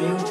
You.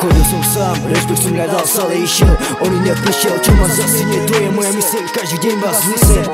Chodil som sám, rešpekt som hľadal, stále išiel. Oni neprišiel, čo ma zasinie, to je moja myseľ Každý deň vás zlise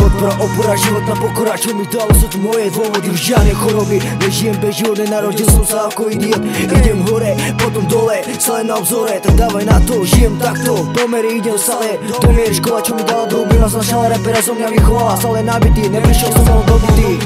Podpora, opora, životná pokora Čo mi dalo, sú tu moje dôvody Už žiadne choroby, nežijem bez život Nenarodil som sa ako idiot. Idem hore, potom dole, stále na obzore. Tak dávaj na to, žijem takto Pomery idem stále, to mi je škola Čo mi dala druh, mi naznačala repera Som mňa vychovala, stále nabitý. Neprišiel som mal dobitý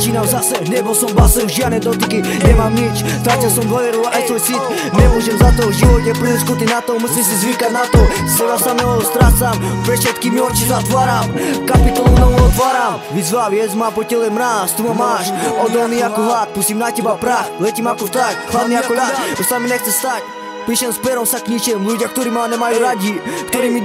Začínam zase, nebo som base Už žiadne dotyky, nemám nič. Stratil som dôveru aj svoj cit Nemôžem za to, v živote príliš skutý na to Musím si zvykať na to, seba samého strácam Pre všetkými oči zatváram. Kapitolu novú otváram Výzva, viec ma po tele mráz Tu ma máš, odolný ako hlad Pustím na teba prach, letím ako vták Chladný ako ľad, už sa mi nechce stať. Píšem s perom sa k ničem, ľudia, ktorí ma nemajú radi Ktorí mi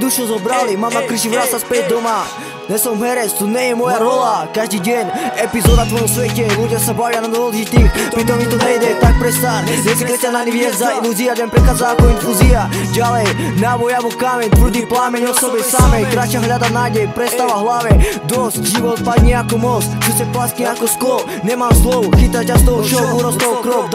dušu zobrali, mama kričí vráť sa späť doma Ne som herec, tu nie je moja rola. Každý deň, epizóda v tvojom svete. Ľudia sa bavia na dôležitých Pritom mi to nejde, tak prestan Nie si kresťaný viec za ilúzia Deň prechádza ako infúzia. Ďalej, náboj alebo kameň Tvrdý plameň o sobe samej. Kráča hľada nádej, prestáva hlave. Dosť, život padne ako most. Čuse plaskne ako sklo Nemám slov, chytať ťa z toho show Urostol krok,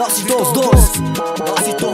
dal si dosť, dosť. Dal si toho